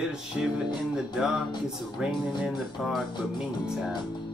get a shiver in the dark, it's raining in the park, but meantime.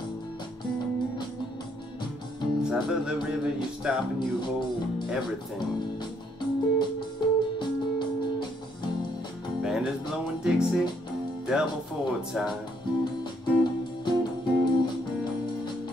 South of the river, you stop and you hold everything. Band is blowing Dixie, double four time.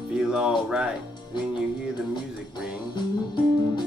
Feel alright when you hear the music ring.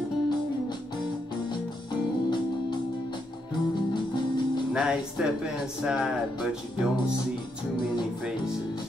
Now step inside, but you don't see too many faces.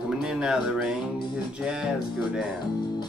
Coming in out of the rain hear jazz go down.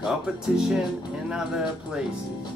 Competition in other places.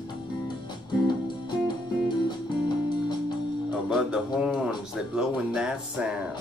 Above the horns, they blowing that sound.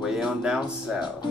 Way on down south.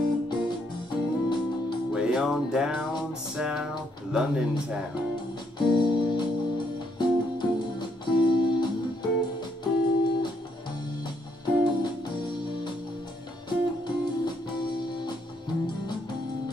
Way on down south, London town.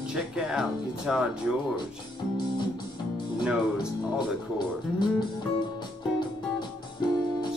Check out Guitar George. He knows all the chords.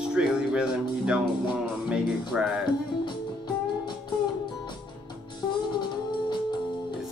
Strictly rhythm, he don't wanna make it cry.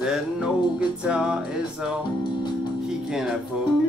Said no guitar is all he can afford.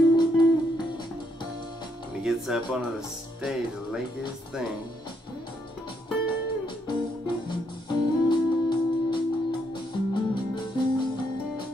When he gets up onto the stage to lay his thing.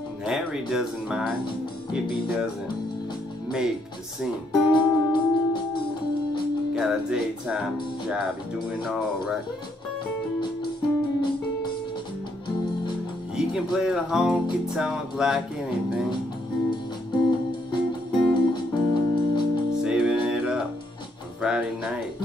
And Harry doesn't mind if he doesn't make the scene. Got a daytime job, he's doing alright. Can play the honky tonk like anything. Saving it up for Friday night.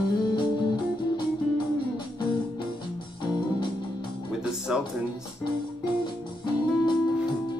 With the Sultans.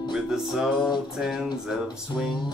With the Sultans of Swing.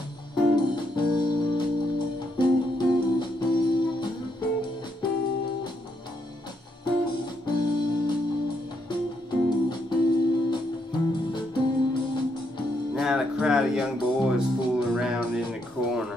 Crowd of young boys fooling around in the corner.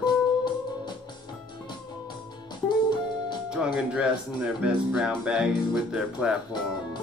Drunk and dressed in their best brown baggies with their platforms.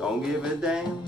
Don't give a damn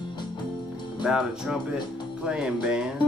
about a trumpet playing band.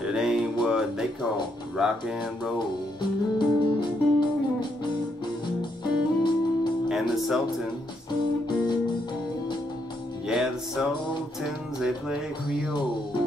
It ain't what they call rock and roll. And the Sultans they play Creole.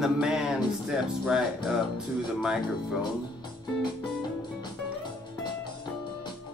The man steps right up to the microphone.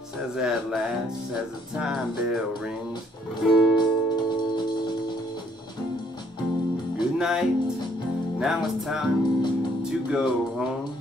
Says at last, as the time bell rings. Good night, now it's time to go home.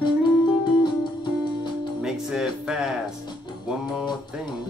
Makes it fast, one more thing.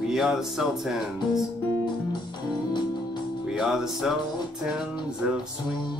We are the Sultans. Sultans of Swing.